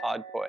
pod poi.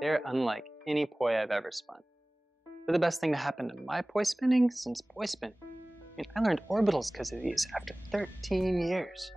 They're unlike any poi I've ever spun. They're the best thing to happen to my poi spinning since poi spinning. I mean, I learned orbitals because of these after 13 years.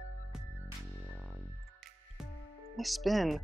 They spin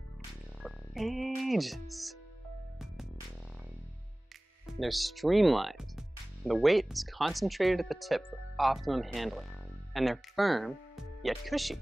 for ages. They're streamlined. The weight is concentrated at the tip for optimum handling, and they're firm yet cushy.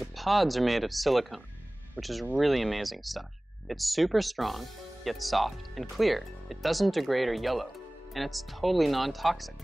The pods are made of silicone, which is really amazing stuff. It's super strong, yet soft and clear. It doesn't degrade or yellow, and it's totally non-toxic.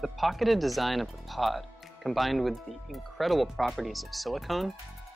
The pocketed design of the pod, combined with the incredible properties of silicone,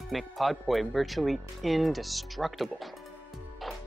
make pod poi virtually indestructible.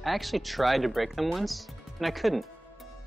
I actually tried to break them once, and I couldn't.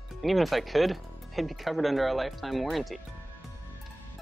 And even if I could, they'd be covered under our lifetime warranty.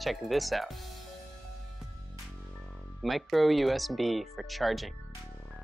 Check this out. Micro USB for charging.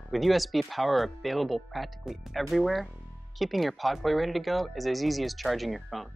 With USB power available practically everywhere, keeping your pod poi ready to go is as easy as charging your phone.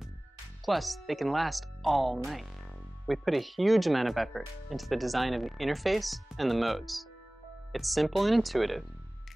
Plus, they can last all night. We put a huge amount of effort into the design of the interface and the modes. It's simple and intuitive,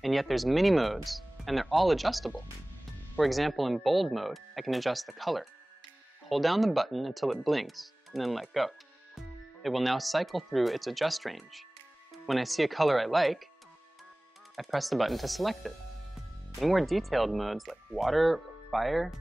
and yet there's many modes, and they're all adjustable. For example, in bold mode, I can adjust the color. Hold down the button until it blinks, and then let go. It will now cycle through its adjust range. When I see a color I like, I press the button to select it. In more detailed modes like water or fire,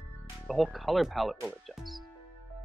the whole color palette will adjust.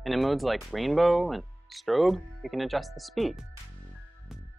And in modes like rainbow and strobe, you can adjust the speed.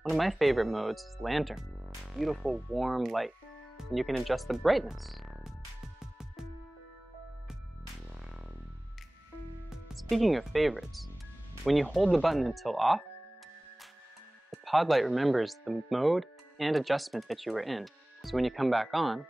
One of my favorite modes is lantern, beautiful warm light, and you can adjust the brightness. Speaking of favorites, when you hold the button until off, the pod light remembers the mode and adjustment that you were in. So when you come back on,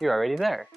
you're already there.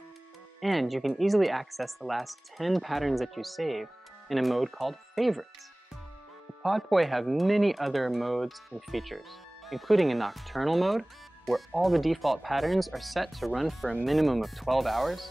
And you can easily access the last 10 patterns that you saved in a mode called Favorites. The Pod Poi have many other modes and features, including a nocturnal mode, where all the default patterns are set to run for a minimum of 12 hours,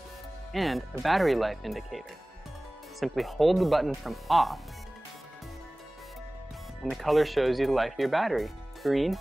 and a battery life indicator. Simply hold the button from off, and the color shows you the life of your battery. Green,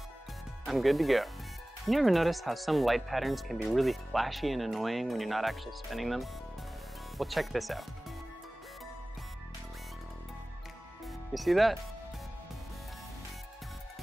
I'm good to go. You ever notice how some light patterns can be really flashy and annoying when you're not actually spinning them? Well, check this out. You see that?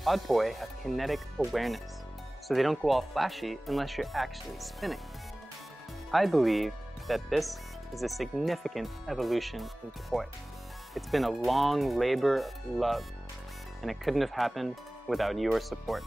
Podpoi have kinetic awareness, so they don't go all flashy unless you're actually spinning. I believe that this is a significant evolution in poi. It's been a long labor of love, and it couldn't have happened without your support.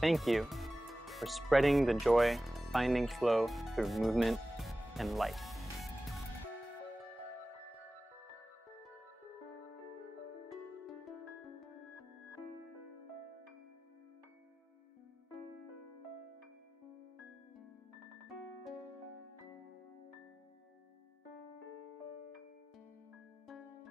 Thank you for spreading the joy, finding flow through movement and light.